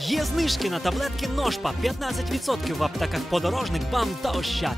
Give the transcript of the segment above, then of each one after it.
Є знижки на таблетки Ножпа 15% в аптеках подорожник, бам та ощад.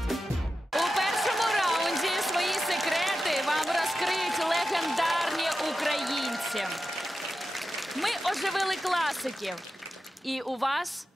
У першому раунді свої секрети вам розкриють легендарні українці. Ми оживили класиків, і у вас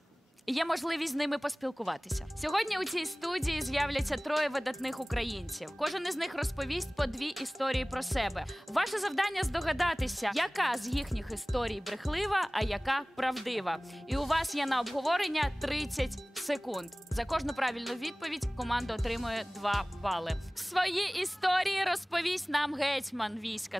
є можливість з ними поспілкуватися. Сьогодні у цій студії з'являться троє видатних українців. Кожен із них розповість по дві історії про себе. Ваше завдання здогадатися, яка з їхніх історій брехлива, а яка правдива. І у вас є на обговорення 30 секунд. За кожну правильну відповідь команда отримує 2 бали. Свої історії розповість нам гетьман війська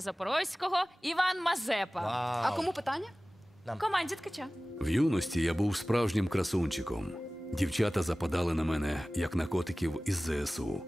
Запорозького Іван Мазепа. А кому питання? Команді ткача. В юності я був справжнім красунчиком. Дівчата западали на мене, як на котиків із ЗСУ.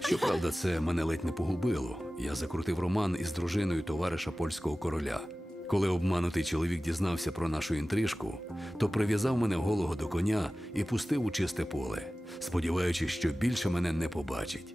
Щоправда, це мене ледь не погубило. Я закрутив роман із дружиною товариша польського короля. Коли обманутий чоловік дізнався про нашу інтрижку, то прив'язав мене голого до коня і пустив у чисте поле, сподіваючись, що більше мене не побачить.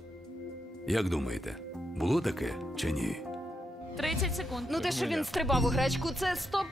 Як думаєте, було таке чи ні? 30 секунд. Ну те, що він стрибав у гречку, це 100%.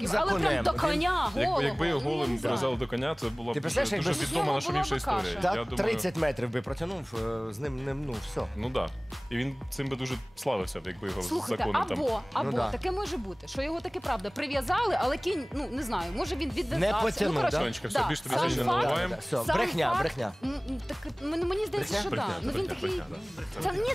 100%. За Але прям до коня, Як, голого. якби його Ну, голим прив'язали до коня, це була б Ти дуже, представляєш, дуже якби відома з наша нього була б історія. каша. Я Та думаю, 30 метрів би протягнув е, з ним, не, ну все. Ну так. І він цим би дуже славився, б, якби його Слухайте, законом там. або, або Ну, да. таке може бути, що його таки правда прив'язали, але кінь, ну не знаю, може він відв'язався. Не потягнув, ну, коротше, да? Сонечка, все, да, більше тобі сам сьогодні не факт- наливаємо. Все, сам брехня, факт- брехня. М, м, Так мені, мені здається, що Брехня, так. Ну він брехня, такий. брехня, Це ні,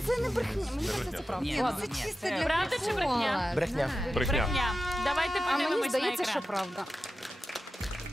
це не брехня. Мені здається, це правда. Ні, Ладно. ну це чисто для Правда чи брехня? Брехня. Брехня. Брехня. Давайте А мені подивимось на здається, що екран. правда.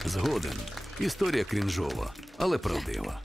Згоден. Історія крінжова, але правдива.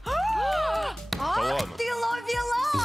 Та ладно.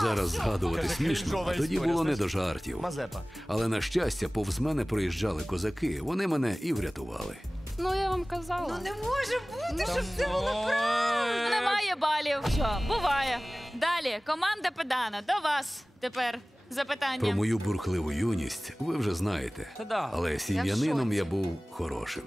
Зараз згадувати Каже, смішно, крінжова а тоді історія, було не знаєш. до жартів. Мазепа. Але на щастя, повз мене проїжджали козаки. Вони мене і врятували. Ну я вам казала. Ну не може бути, щоб це було правда. Немає балів. Що, буває. Далі, команда Педана, до вас тепер запитання. Про мою бурхливу юність ви вже знаєте. Але сім'янином я був хорошим.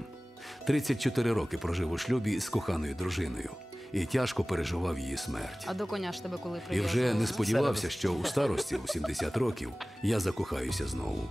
34 роки прожив у шлюбі з коханою дружиною і тяжко переживав її смерть. А до коня ж тебе коли І вже не сподівався, що у старості, у 70 років, я закохаюся знову.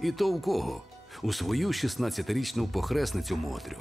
І то у кого? У свою 16-річну похресницю Мотрю.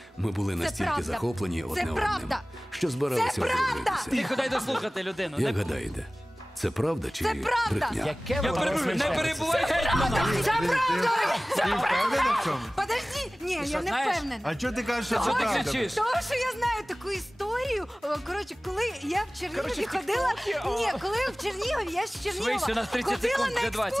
Ми були настільки правда. захоплені одне одним, правда. що збиралися одружитися. Тихо, дай дослухати людину. Як гадаєте, це правда чи Це правда. брехня? Яке Я воно не розміщається? перебувай гетьмана! Це правда! Ти впевнена в цьому? Подожди, ні, я не знаєш? впевнена. А чого ти кажеш, що це Що ти правда? кричиш? Тому що я знаю таку історію. Коротше, коли я в Чернігові ходила. Ні, коли я в Чернігові, я з Чернігова Швидше, у нас 30 ходила секунд, на 20.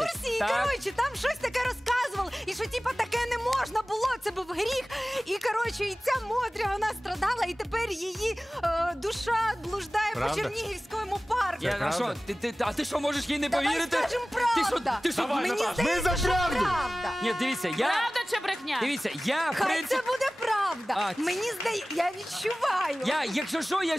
екскурсії. Так. Коротше, там щось таке розказували. І що типа таке не можна було, це був гріх. І коротше, і ця Мотря вона страдала, і тепер її е, душа блуждає Правда? по Чернігівському парку. Я, а правда? що, ти, ти, а ти що можеш їй не Давай повірити? скажемо Ти що, правда. ти що, Мені Ми здається, за що правду. правда. Ні, дивіться, я... Правда чи брехня? Дивіться, я, в Хай принципі... це буде правда. А, ц- Мені здається, я відчуваю. Я, якщо що, я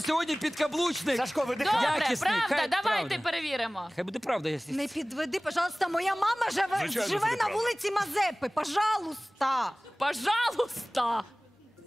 сьогодні підкаблучник. Сашко, видихай. Добре, якісний, правда, хай давайте правда. перевіримо. Хай буде правда, якщо... Не підведи, пожалуйста, моя мама живе, Звичайно, живе це на правда. вулиці Мазепи. Пожалуйста. Пожалуйста.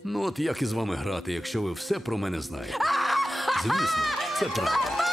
Ну от як із вами грати, якщо ви все про мене знаєте? Звісно, це правда.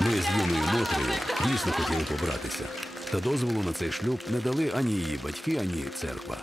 Ми з юною Мотрею дійсно хотіли побратися. Та дозволу на цей шлюб не дали ані її батьки, ані церква.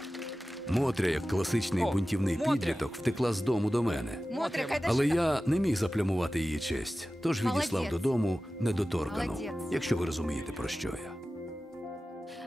Мотря, як класичний О, бунтівний Мотря. підліток, втекла з дому до мене. Мотря, хай Але я не міг заплямувати її честь, тож відіслав Молодець. додому недоторкану, Молодець. якщо ви розумієте, про що я.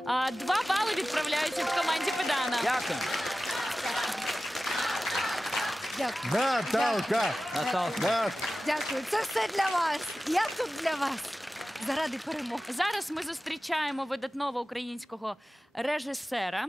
А, два бали відправляються в команді Педана. Дякую. Дякую. Наталка! Наталка. Нат- Дякую. Це все для вас. Я тут для вас. Заради перемоги. Зараз ми зустрічаємо видатного українського режисера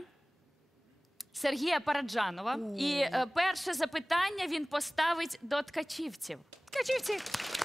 Сергія Параджанова. І е, перше запитання він поставить до ткачівців. Ткачівці.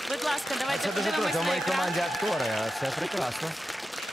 Будь ласка, давайте Це дуже подивимось круто. В на моїй екран. команді актори, а це прекрасно.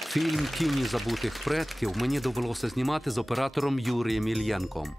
Фільм Тіні забутих предків мені довелося знімати з оператором Юрієм Ільєнком.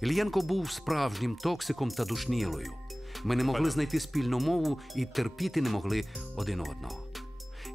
Ільєнко був справжнім токсиком та душнілою. Ми не могли знайти спільну мову і терпіти не могли один одного.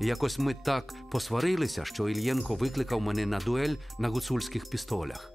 І якось ми так посварилися, що Ільєнко викликав мене на дуель на гуцульських пістолях.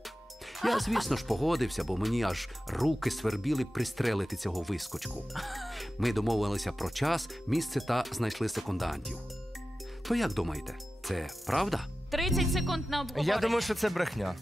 Я, звісно ж, погодився, бо мені аж руки свербіли пристрелити цього вискочку. Ми домовилися про час, місце та знайшли секундантів. То як думаєте, це правда? 30 секунд на обговорення. Я думаю, що це брехня.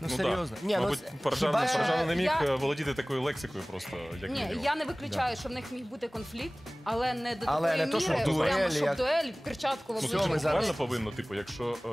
Ну, Ну, серйозно. Ні, ну, Мабуть, це- Паржан, хіба- Паржан не міг я- е, володіти такою лексикою просто, як Ні, мінімум. я не виключаю, що в них міг бути конфлікт, але не до Але такої не то, що міри, дуель, прямо щоб як- дуель в перчатку в Ну, це ж буквально повинно, типу, якщо е,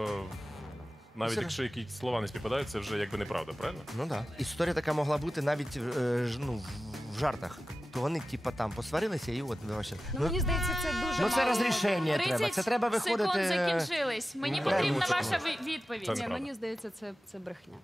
навіть якщо якісь слова не співпадають, це вже якби неправда, правильно? Ну так. Да. Історія така могла бути навіть е, ж, ну, в- в жартах. То вони, типа, там посварилися і от вообще. Ну, мені здається, це дуже Ну це мало. розрішення 30 треба. Це треба виходити. секунд закінчились. Мені Ну, потрібна лучше ваша ви- відповідь. Це Ні, мені здається, це, це брехня.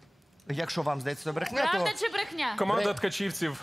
Якщо вам здається, це брехня, Правда то чи брехня? Команда ткачівців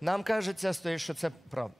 нам кажеться, стоїть, що це правда.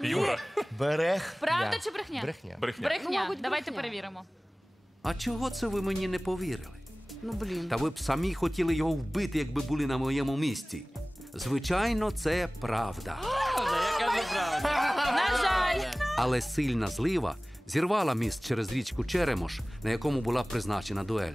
Юра. Берег. Правда чи брехня? Брехня. Брехня. Брехня. Ну, мабуть, Давайте брехня. перевіримо. А чого це ви мені не повірили? Ну блін. Та ви б самі хотіли його вбити, якби були на моєму місці. Звичайно, це правда. На жаль, Але сильна злива зірвала міст через річку Черемош, на якому була призначена дуель.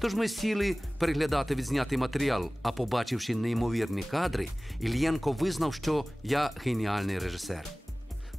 Тож ми сіли переглядати відзнятий матеріал, а побачивши неймовірні кадри, Ільєнко визнав, що я геніальний режисер.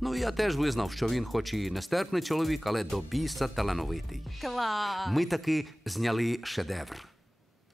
Ну, я теж визнав, що він, хоч і нестерпний чоловік, але до біса талановитий. Клас. Ми таки зняли шедевр.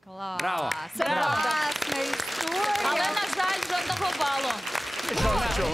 Клас. Браво. Це правда. Класна історія. але на жаль, жодного балу.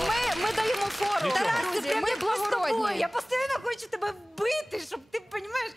Ми, ми даємо фору. Тарас, ми благородні. Я постійно хочу тебе вбити, щоб ти розумієш.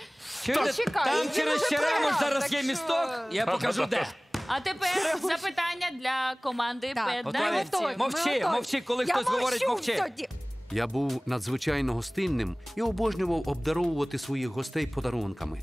Чуєте, Чекай, там через Черемош зараз є місток, я покажу де. А тепер запитання для команди педагогів. Мовчи, мовчи, коли хтось говорить, мовчу, мовчи. Я був надзвичайно гостинним і обожнював обдаровувати своїх гостей подарунками.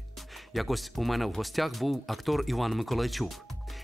Якось у мене в гостях був актор Іван Миколайчук.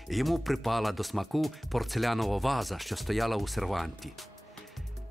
Йому припала до смаку порцелянова ваза, що стояла у серванті.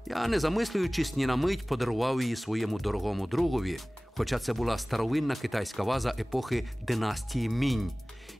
Я, не замислюючись ні на мить, подарував її своєму дорогому другові, хоча це була старовинна китайська ваза епохи династії Мінь,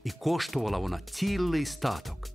і коштувала вона цілий статок.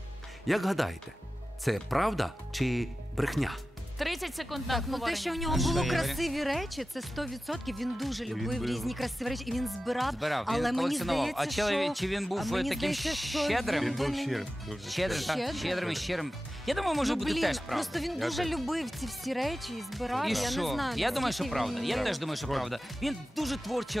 Як гадаєте, це правда чи брехня? 30 секунд на Так, ну те, що у нього були Ігоря? красиві речі, це 100%. Він дуже любив різні красиві речі, і він збирав. Збирав, він але мені колекціонував. здається, А чи- що... чи він був а мені таким здається, що щедрим? Він був щирим. дуже Щедрим, так, Щедрим? щедрим і щирим. Я думаю, може Ну, бути блін, теж правда. Просто він Я дуже теж. любив ці всі речі і збирав. І я що? не знаю. я думаю, що правда. Я теж думаю, що правда. Він дуже творча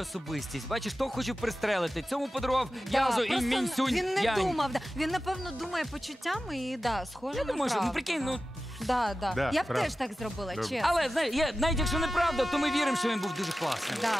особистість. Бачиш, то хочу пристрелити. Цьому подарував Да, Язу і просто Мінсюнь Він не Янь. думав. Да. Він, напевно, думає почуттями і да, схоже Я на думаю, що ну правду, прикинь, ну Да, да. Да, я б правда. теж так зробила, Добре. чесно. але знаєш, я навіть якщо неправда, то ми віримо, що він був дуже класним. Да.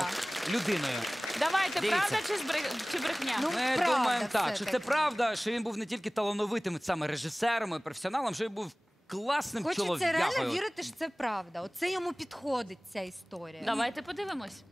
Людиною. Давайте, Дивіться. правда чи, збре- чи брехня? Ну, Ми правда думаємо так, що все-таки. це правда, що він був не тільки талановитим саме режисером і професіоналом, що він був класним Хочеться чоловіком. реально вірити, що це правда. Оце йому підходить ця історія. Давайте подивимось.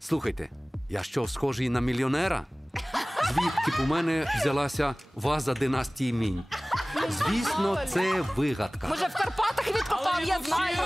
Слухайте, я що, схожий на мільйонера? Звідки б у мене взялася ваза династії Мінь? Звісно, це вигадка. Може, в Карпатах відкопав, я знаю.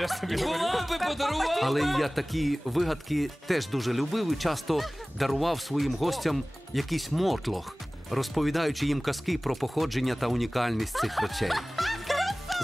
Я собі Була подарував. Але я такі вигадки теж дуже любив і часто дарував своїм гостям якийсь мотлох, розповідаючи їм казки про походження та унікальність цих речей.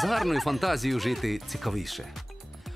З гарною фантазією жити цікавіше.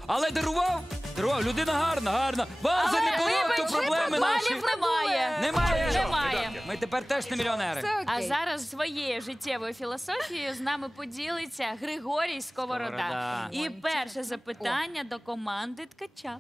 Але дарував, дарував. Людина гарна, гарна. Вази не було, то проблеми наші. балів немає. Немає. Немає. Ми тепер теж не мільйонери. А зараз своєю життєвою філософією з нами поділиться Григорій Сковорода. Сковорода. І перше запитання до команди ткача.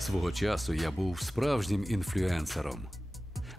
Свого часу я був справжнім інфлюенсером.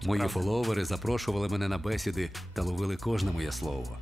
Мої фоловери запрошували мене на бесіди та ловили кожне моє слово.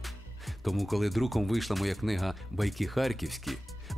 Тому, коли друком вийшла моя книга Байки Харківські,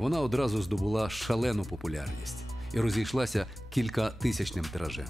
вона одразу здобула шалену популярність і розійшлася кількатисячним тиражем.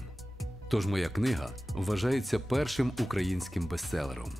Тож моя книга вважається першим українським бестселером.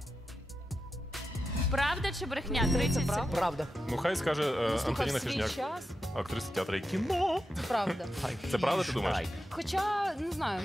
Правда чи брехня? 30 секунд. Правда. Ну хай скаже е, Антоніна час, актриса театру і кіно. це правда. Це правда, ти думаєш? Хоча, не знаю,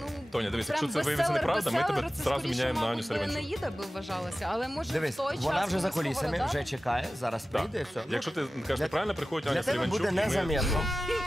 ну... Тоня, дивись, якщо це виявиться неправда, ми тебе зразу міняємо на Аню мабуть, Серванчук. Неїда би вважалася, але може Дивись, в той час... вона вже за кулісами, Сковорода вже чекає, зараз Да. прийде і все. Якщо ти кажеш для- неправильно, приходить Для тебе буде і ми- незаметно.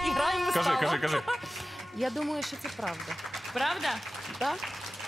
І граємо Кажи, виставу. кажи, кажи. Я думаю, що це правда. Правда? Так?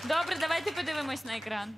Добре, давайте подивимось на екран.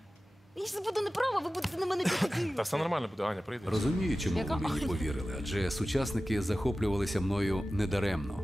Якщо буду неправа, ви будете на мене піти. Та все нормально буде, Аня, прийде. Розумію, чому ви мені повірили, адже сучасники захоплювалися мною недаремно.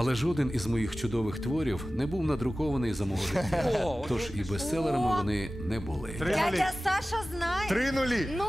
Але жоден із моїх чудових творів не був надрукований за мого життя. Тож і бестселерами вони не були. Три нулі. Дядя Саша знає. Три нулі. Ну,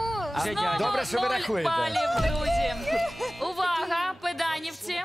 Добре, що ви Нуль рахуєте. балів, друзі. Увага, педанівці.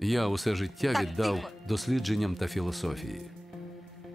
Я усе життя віддав дослідженням та філософії.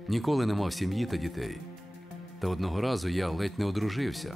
Ніколи не мав сім'ї та дітей. Та одного разу я ледь не одружився.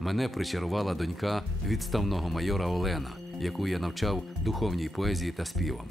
Мене причарувала донька відставного майора Олена, яку я навчав духовній поезії та співам.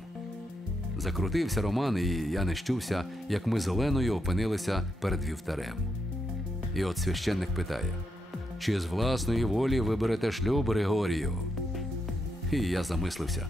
Закрутився роман, і я не щувся, як ми з Оленою опинилися перед вівтарем. І от священник питає: чи з власної волі ви берете шлюб Григорію? І я замислився,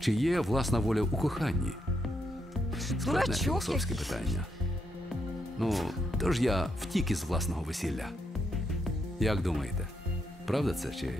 чи є власна воля у коханні? Складне філософське питання. Ну, тож я втік із власного весілля. Як думаєте, правда це чи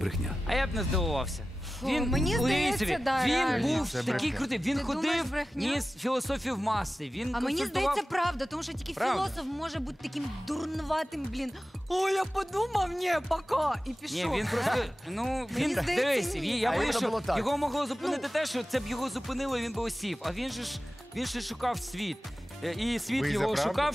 брехня? А я б не здивувався. Він мені здається, собі, да, він реально. був Це такий брехня. крутий. Він Ти думаєш, ходив, брехня? ніс філософію в маси. Він А мені консультував- здається, правда, тому що тільки Правда. філософ може бути таким дурнуватим, блін. О, я подумав, ні, пока. І пішов. Ні, він просто ну він здається, дивись. ні. Він, я А боюсь, це було що так. його могло зупинити те, що це б його зупинило, і він би осів. А він же ж він ще шукав світ. Е, І світ Ви за його правду? шукав,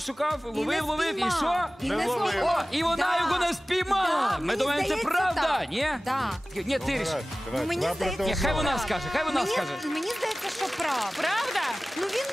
шукав, ловив, ловив, і що? І не ловив. зловив. О, і вона Да. його не спіймала. Да, Ми мені думаємо, це здається, правда, так. ні? Да. Ні, ти ріш. Ну, мені здається, Ні, хай вона скаже, хай вона скаже. Мені здається, що правда. Правда? Ну він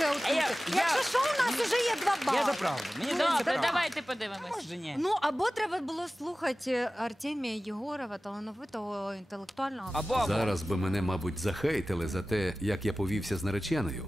таке от. А я- я- Якщо що, у нас вже є два бали. Я за правду. Мені здається, Добре, правда. давайте подивимось. Може, ні. Ну, або треба було слухати Артемія Єгорова, талановитого інтелектуального. Або або. Зараз би мене, мабуть, захейтили за те, як я повівся з нареченою.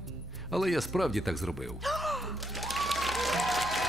Але я справді так зробив.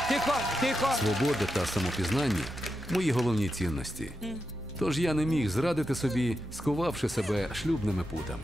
Тихо, тихо. Свобода та самопізнання мої головні цінності. Тож я не міг зрадити собі, сховавши себе шлюбними путами.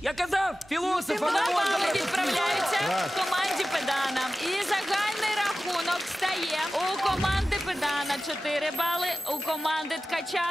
Я казав, філософа Два не можна бали брати. відправляються команді Педана. І загальний рахунок стає у команди Педана 4 бали, у команди Ткача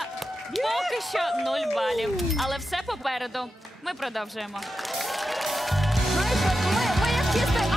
поки що 0 балів. Але все попереду. Ми продовжуємо. Знаєш, ми, ми як чистий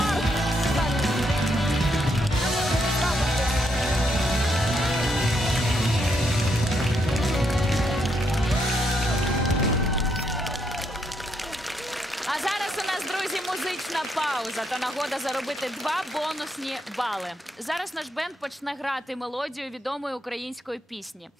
пауза та нагода заробити два бонусні бали. Зараз наш бенд почне грати мелодію відомої української пісні.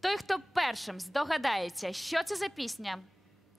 Той, хто першим здогадається, що це за пісня,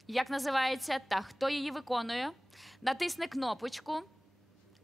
як називається та хто її виконує, натисне кнопочку,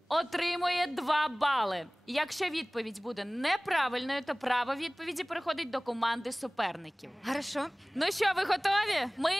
отримує два бали. Якщо відповідь буде неправильною, то право відповіді переходить до команди суперників. Хорошо. Ну що, ви готові? Ми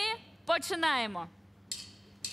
починаємо.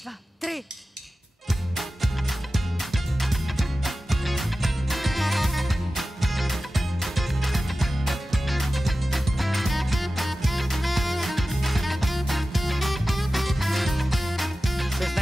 Два, три.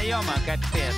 Знайома, капець.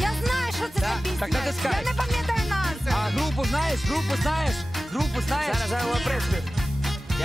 Я знаю, що це Так, за пісня. так натискай. Я не пам'ятаю назви. А групу знаєш? Групу знаєш? Групу знаєш? Зараз, зараз, опришки.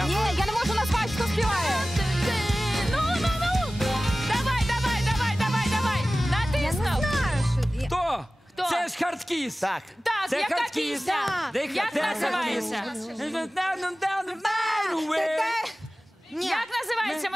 Ні, я не можу назвати, хто співає. Ну, ну, ну! Давай, давай, давай, давай, давай! Я не Натиснув! знаю, що... я- Хто? Хто? Це ж Hardkiss. Так. Так, Це яка Hardkiss. пісня? Де- Як де називається? Ні. Як називається?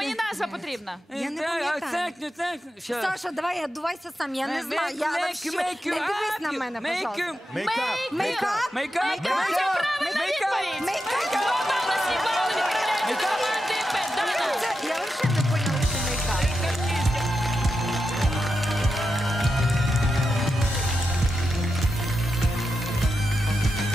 Мені назва потрібна. Я не пам'ятаю. Саша, давай отдувайся сам, я не знаю. Я вообще... Не дивись на мене, пожалуйста. Make-up. Make-up. Make-up. Це правильна відповідь! Два бонусні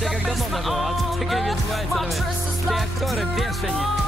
дискотеках makeup давно був, а тут armor. відбувається, My диви.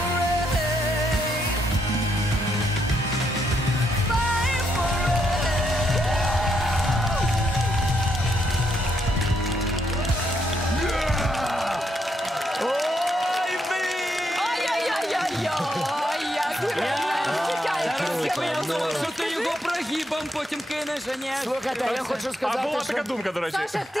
Потім кинеш, а ні. Слухайте, я хочу А була що така думка, до речі. Саша, ти,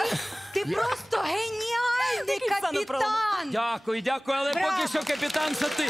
ти просто геніальний капітан! Дякую, дякую, але Браво. поки що капітан це ти.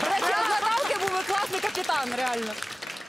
До речі, а з Наталки був класний капітан, реально.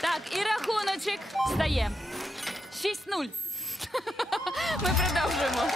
Так, і рахуночок стає 6-0. Ми продовжуємо.